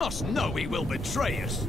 must know he will betray us.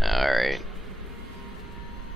Alright.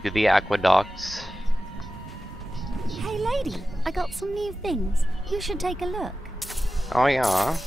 To the aqueducts. Hey lady, I got some new things. You should take a look. Oh yeah.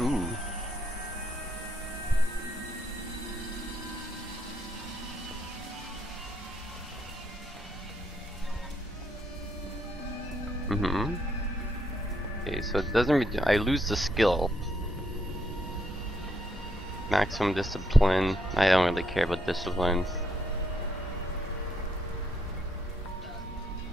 Ooh. Mm-hmm. Okay, so it doesn't. I lose the skill. Maximum discipline. I don't really care about discipline.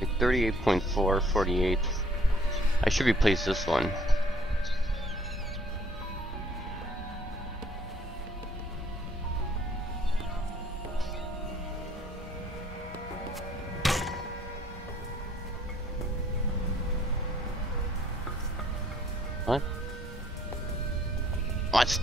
Like 38.4, 48. I should replace this one.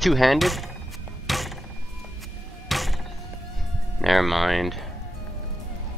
Two-handed? Never mind.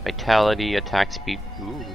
Vitality, attack speed. Ooh.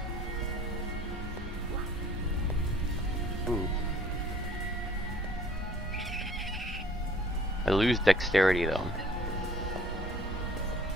Ooh. I lose dexterity though.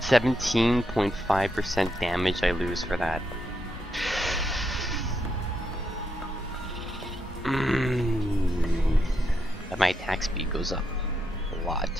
17.5% damage I lose for that. Mm. But my attack speed goes up lot.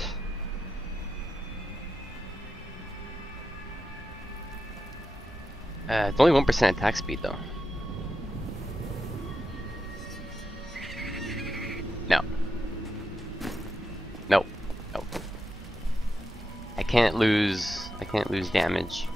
Uh, it's only 1% attack speed though. No. Nope. Nope. I can't lose I can't lose damage.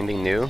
Anything new?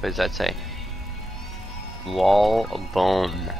What does that say? Wall of bone.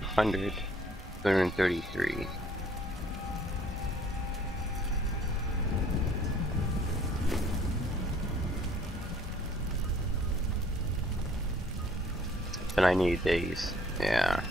Hundred, two hundred thirty-three. But I need these. Yeah.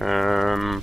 Um.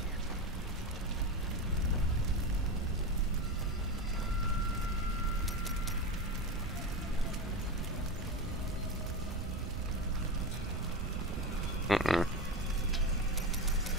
Mm-mm.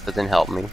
Doesn't help me.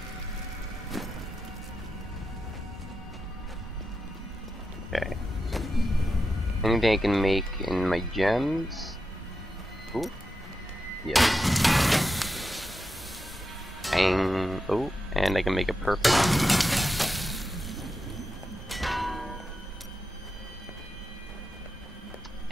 Okay. Anything I can make in my gems? Ooh. Yes. Bang. Oh, and I can make a perfect.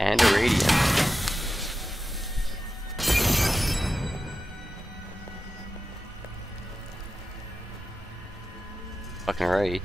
And a radiant. Fucking right.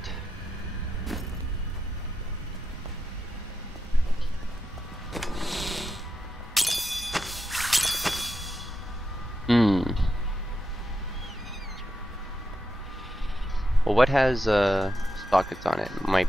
What has uh, sockets on it? My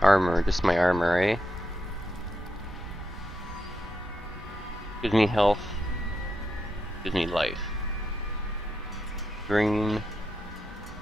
armor, just my armor, eh? Gives me health. Gives me life. Green.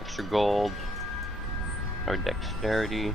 Extra gold. Or dexterity.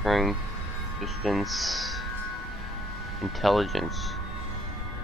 Strength. Distance. Intelligence.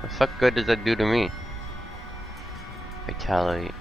The fuck good does that do to me? Vitality.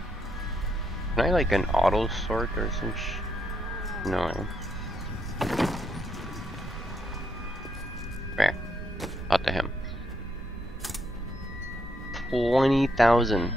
Can I like an auto sort or some sh? No. Where? Out to him. Twenty thousand.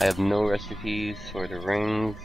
I have no recipes for the rings.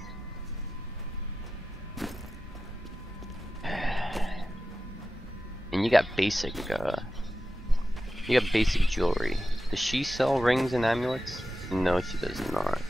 You got basic, uh, you got basic jewelry. Does she sell rings and amulets? No, she does not.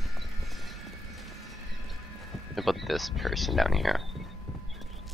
What about this person down here?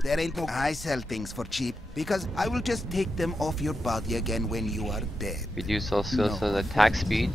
There ain't no I sell things for cheap because I will just take them off your body again when you are dead. Reduce also No. the attack speed.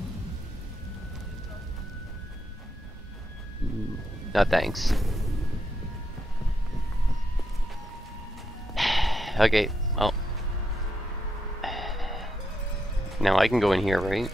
No thanks. okay, Now I can go in here, right?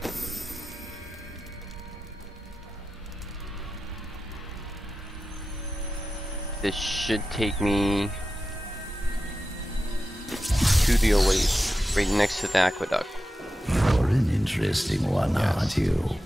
This should take me to the oasis, right next to the aqueduct. You're an interesting one, aren't you?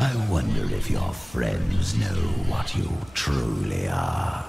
I wonder if your friends know what you truly are.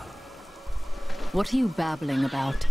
What are you babbling about?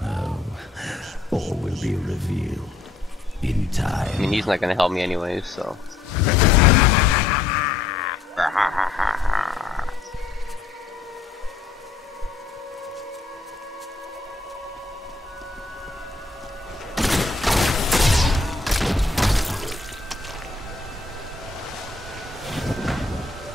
Oh, All will be revealed in I time. Mean, he's not gonna help me anyways, so.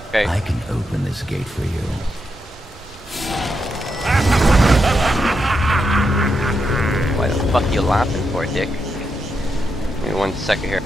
Okay, I can open this gate for you. why the fuck you laughing for, dick? Give me one second here.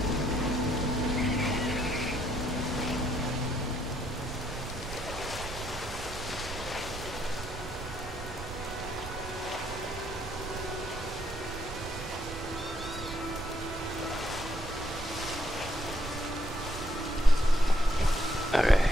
Okay.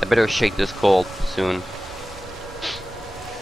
I better shake this cold soon.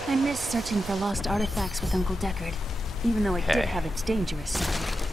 I miss searching for lost artifacts with Uncle Deckard, even though it Okay. did have its dangerous side.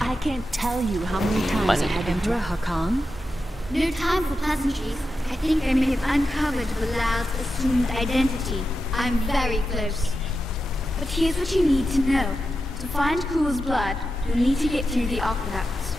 I can't tell you how many times Money. I had Emperor Emperor Hakan? No time for pleasantries. I think I may have uncovered Belial's assumed identity. I'm very close. But here's what you need to know. To find Kulle's blood, you'll need to get through the aqueducts.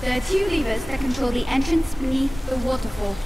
There are two levers that control the entrance beneath the waterfall.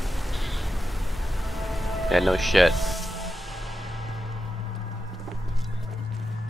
Yeah, no shit.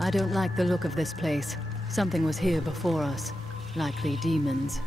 I don't like the look of this place. Something was here before us. Likely demons.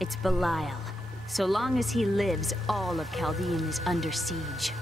It's Belial. So long as he lives, all of Caldeum is under siege.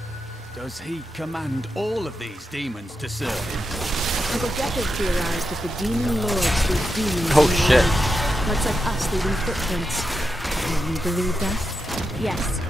Does he command all of these demons to serve him? Uncle Deckard theorized that the demon lords leave demons Oh, shit. land, Much like us leaving footprints. Do you believe that? Yes.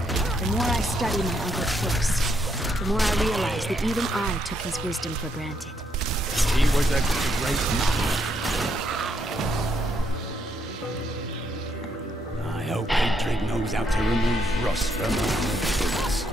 The more I study my uncle close, the more I realize that even I took his wisdom for granted. He was a great man. I hope Haedrig knows how to remove rust from boots.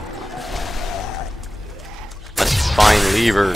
Let's lever.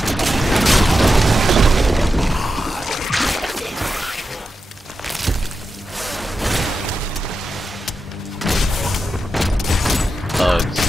Bugs.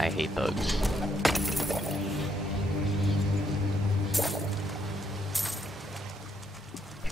I hate bugs.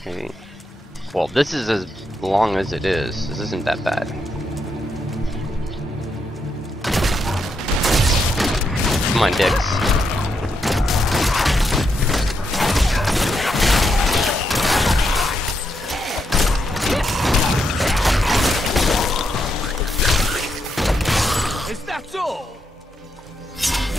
Okay. Well, this is as long as it is. This isn't that bad. Come on, dicks. Is that all?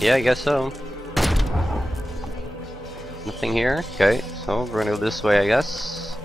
Yeah, I guess so. Nothing here? Okay, so we're gonna go this way, I guess.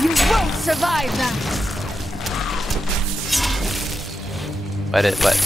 You won't survive that! Let it, let.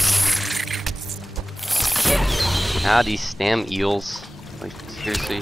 Ah, these stam eels. Like, seriously.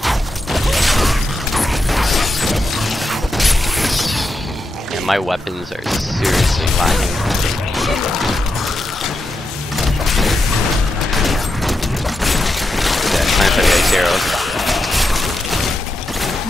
Yeah, my weapons are seriously lacking.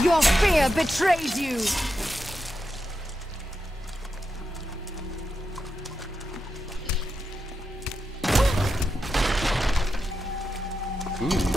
Your fear betrays you! Ooh.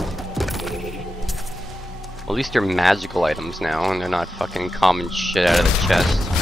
At least they're magical items now, and they're not fucking common shit out of the chest.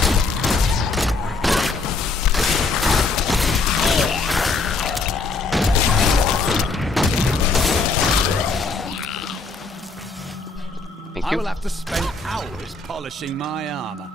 Polishing my armor.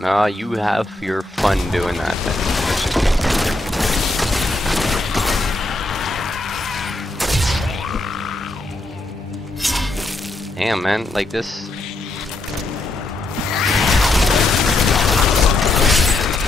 Nah, you have your fun doing that then. Damn, man, like this.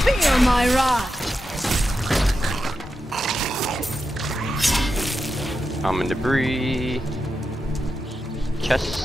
Feel my wrath! Common debris. Chest.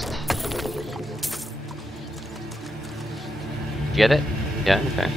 Get it? Yeah, okay.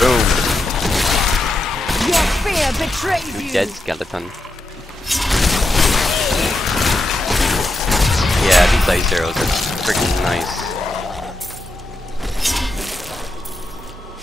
Boom. Your fear betrays you! Dead skeleton. Yeah, these ice arrows are freaking nice.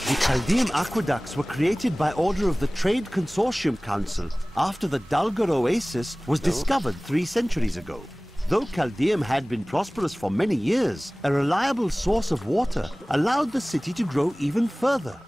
The Caldeum aqueducts were created by order of the Trade Consortium Council after the Dahlgur Oasis was discovered three centuries ago. Though Caldeum had been prosperous for many years, a reliable source of water allowed the city to grow even further.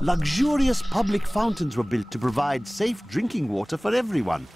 Luxurious public fountains were built to provide safe drinking water for everyone.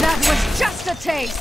That was just a taste!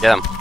Get him.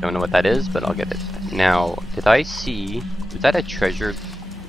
Don't know what that is, but I'll get it. Now, did I see... Was that a treasure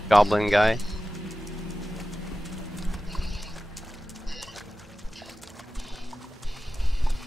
goblin guy?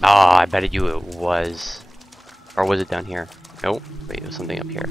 Ah, I bet you it was. Or was it down here? Nope. Wait, it was something up here.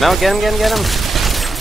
No, get him, get him, get him!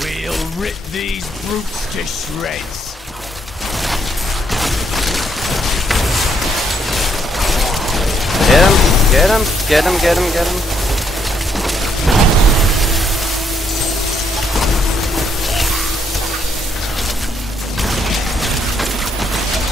We'll rip these brutes to shreds. Get him, get him, get him, get him.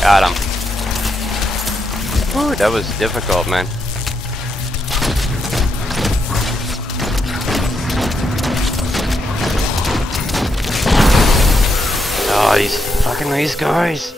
Got him. Ooh, that was difficult, man. Oh, these fucking these guys.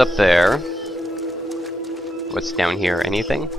Up there. What's down here? Anything?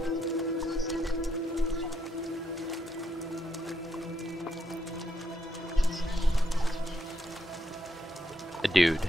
A dude.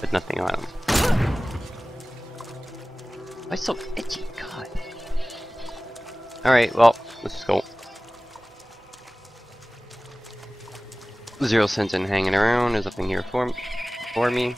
With nothing on him. Why so itchy? God. Alright, well, let's go. Zero sense in hanging around. There's nothing here for, for me.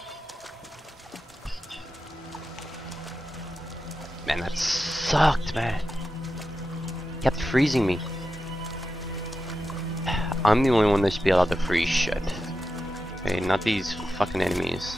Man, that sucked, man. Kept freezing me. I'm the only one that should be allowed to freeze shit. Okay, not these fucking enemies.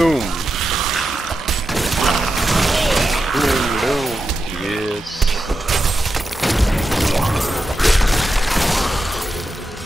Boom. Boom, boom. Yes.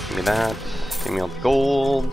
Give me that. Give me all the gold.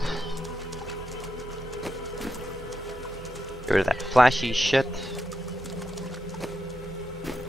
Get rid of that flashy shit.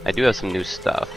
I do have some new stuff.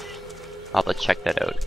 I'll have to check that out.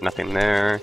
Nothing there.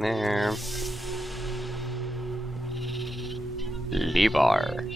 There. Levar.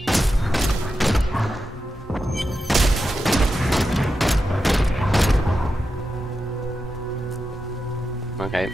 Okay.